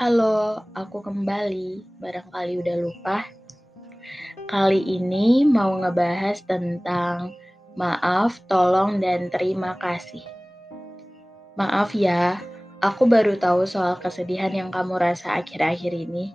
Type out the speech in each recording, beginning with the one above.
Halo, aku kembali. Barangkali udah lupa. Kali ini mau ngebahas tentang maaf, tolong, dan terima kasih. Maaf ya, aku baru tahu soal kesedihan yang kamu rasa akhir-akhir ini.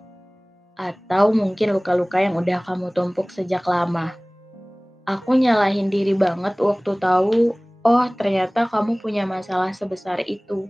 Atau mungkin luka-luka yang udah kamu tumpuk sejak lama. Aku nyalahin diri banget waktu tahu, oh ternyata kamu punya masalah sebesar itu.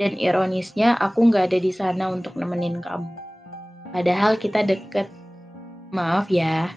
Dan ironisnya aku nggak ada di sana untuk nemenin kamu. Padahal kita deket. Maaf ya,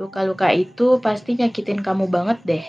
luka-luka itu pasti nyakitin kamu banget deh.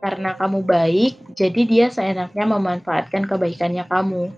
Karena kamu baik, jadi dia seenaknya memanfaatkan kebaikannya kamu.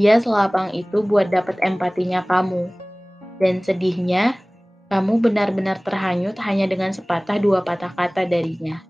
Dia selapang itu buat dapat empatinya kamu. Dan sedihnya, kamu benar-benar terhanyut hanya dengan sepatah dua patah kata darinya.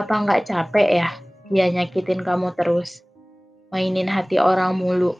Apa nggak capek ya dia nyakitin kamu terus? Mainin hati orang mulu?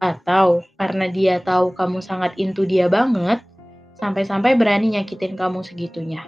Atau karena dia tahu kamu sangat into dia banget, sampai-sampai berani nyakitin kamu segitunya?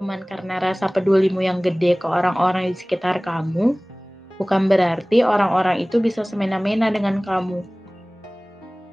Cuman karena rasa pedulimu yang gede ke orang-orang di sekitar kamu, bukan berarti orang-orang itu bisa semena-mena dengan kamu.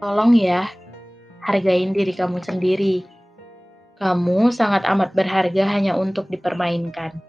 Tolong ya, hargain diri kamu sendiri. Kamu sangat amat berharga hanya untuk dipermainkan.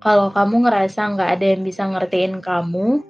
Kalau kamu ngerasa nggak ada yang bisa ngertiin kamu,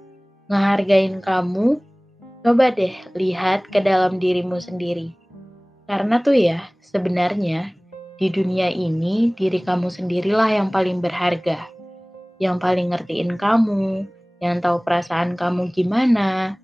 ngehargain kamu, coba deh lihat ke dalam dirimu sendiri. Karena tuh ya, sebenarnya di dunia ini diri kamu sendirilah yang paling berharga, yang paling ngertiin kamu, yang tahu perasaan kamu gimana,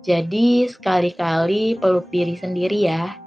jadi sekali-kali peluk diri sendiri ya.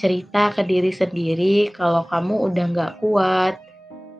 Cerita ke diri sendiri kalau kamu udah nggak kuat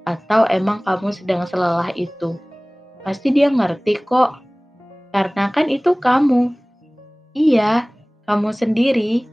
atau emang kamu sedang selelah itu. Pasti dia ngerti kok. Karena kan itu kamu. Iya, kamu sendiri.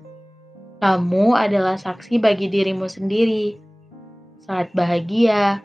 Kamu adalah saksi bagi dirimu sendiri. Saat bahagia,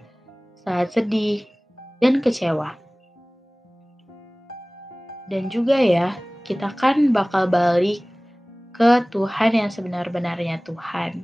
saat sedih, dan kecewa. Dan juga ya, kita kan bakal balik ke Tuhan yang sebenar-benarnya Tuhan.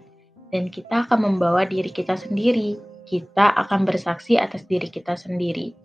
Dan kita akan membawa diri kita sendiri. Kita akan bersaksi atas diri kita sendiri.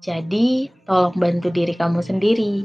Jadi, tolong bantu diri kamu sendiri.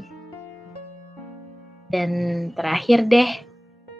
Dan terakhir deh,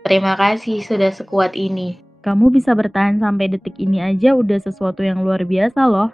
terima kasih sudah sekuat ini. Kamu bisa bertahan sampai detik ini aja udah sesuatu yang luar biasa loh.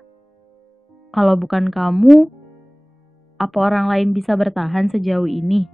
Kalau bukan kamu, apa orang lain bisa bertahan sejauh ini?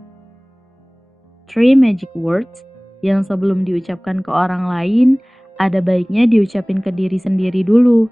Three magic words yang sebelum diucapkan ke orang lain, ada baiknya diucapin ke diri sendiri dulu.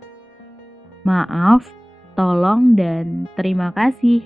Maaf, tolong, dan terima kasih.